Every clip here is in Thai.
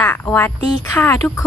สวัสดีค่ะทุกค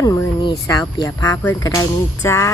น มือนี้สาวเปียพาเพื่อนก็ได้นี่จ้า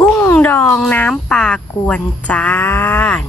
กุ้งดองน้ำปลากวนจ้า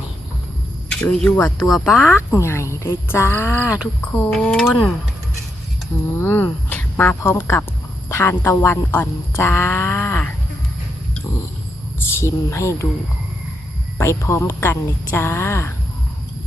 นี่ยั่วๆตัวบักใหญ่เลยจ้าทุกคนอืมมาพร้อมกับทานตะวันอ่อนจ้า ชิมให้ดู ไปพร้อมกันเลยจ้า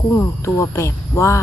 กุ้งตัวแบบว่า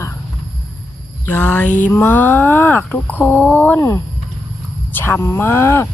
ใหญ่มากทุกคนฉ่ำมาก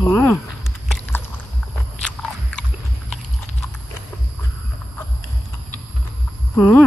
อืมอืม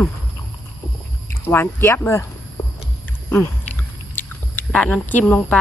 หวานเจี๊ยบเลย อืมราดน้ำจิ้มลงไป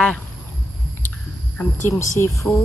น้ำจิ้มซีฟู้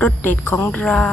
ดรสเด็ดของเรา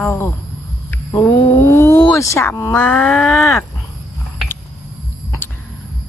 โอ้ฉ่ำมาก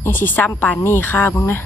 ยังสีซ้ำปานนี่ค่ะเบุ้งนะ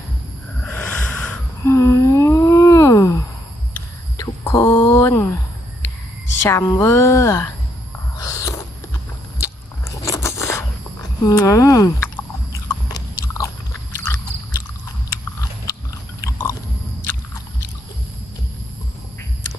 ทุกคนฉ่ำเวอร์อืม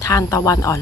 ทานตะวันอ่อน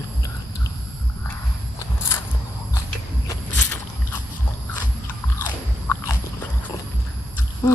อื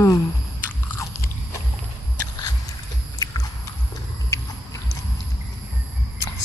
ม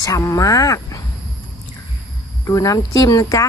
ฉ่ำมาก ดูน้ำจิ้มนะจ๊ะ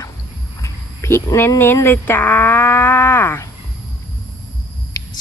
พริกเน้นๆเลยจ้า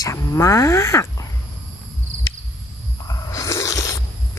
ฉ่ำมาก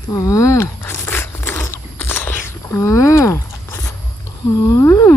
อืม อืม อืม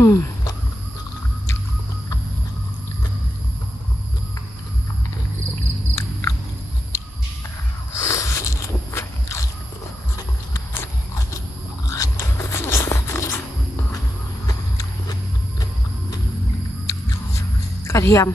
กระเทียม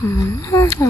อืมอื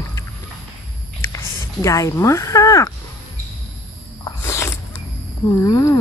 มใหญ่มาก อืม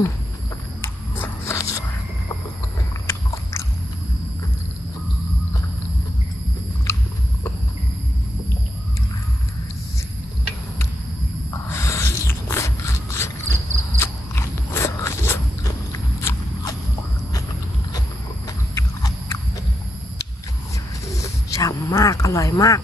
ฉ่ำมาก อร่อยมาก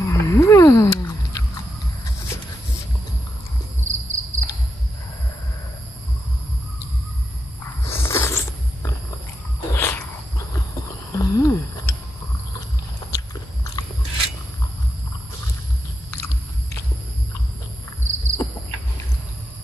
อืม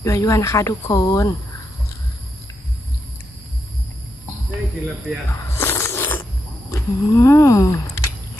ยั่วๆนะคะทุกคนได้กินละเปียอืม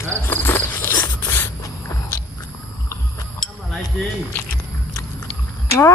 ฮะทำอะไรกินอ๋อ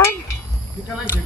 นี่กำลังกิน